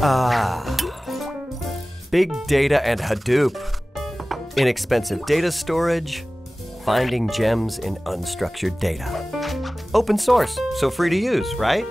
Ah. Big data and Hadoop. Inexpensive data storage. Finding gems in unstructured data. Open source, so free to use, right?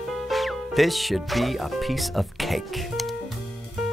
This should be a piece of cake.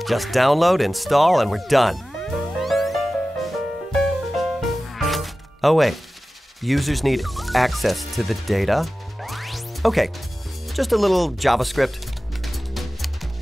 Just download, install, and we're done. Oh, wait. Users need access to the data. Okay, just a little JavaScript.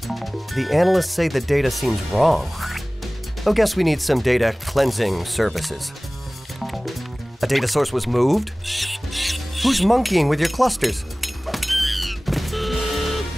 The analysts say the data seems wrong. Oh, guess we need some data cleansing services. A data source was moved? Who's monkeying with your clusters?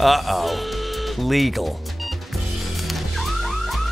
Uh-oh. Legal.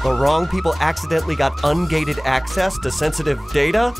The wrong people accidentally got ungated access to sensitive data?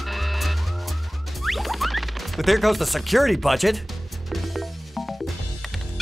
But there goes the security budget.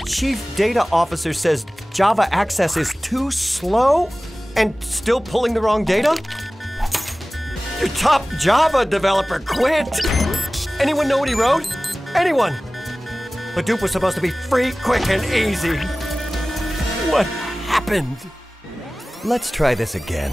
Chief Data Officer says Java access is too slow and still pulling the wrong data? Your top Java developer quit! Anyone know what he wrote? Anyone? Hadoop was supposed to be free, quick, and easy. What happened? Let's try this again.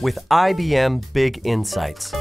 With IBM Big Insights.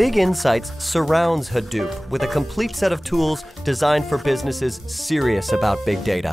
Big Insights surrounds Hadoop with a complete set of tools designed for businesses serious about big data.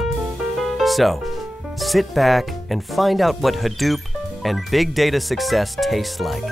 So, sit back and find out what Hadoop and big data success tastes like.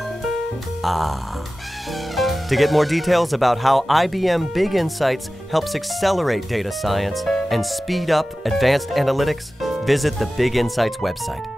Ah. To get more details about how IBM Big Insights helps accelerate data science and speed up advanced analytics, visit the Big Insights website.